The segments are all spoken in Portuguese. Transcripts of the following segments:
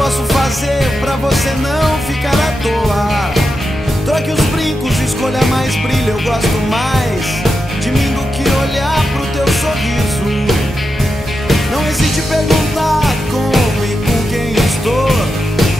posso fazer pra você não ficar à toa? Troque os brincos, escolha mais brilho, eu gosto mais de mim do que olhar pro teu sorriso. Não hesite perguntar como e com quem estou.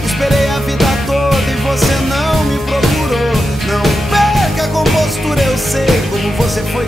Esperei a vida toda e você não me procurou. Não perca a compostura, eu sei como você foi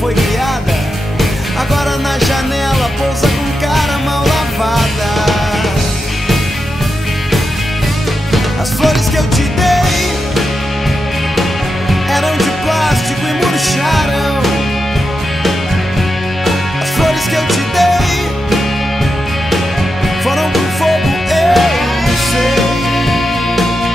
foi criada. Agora na janela pousa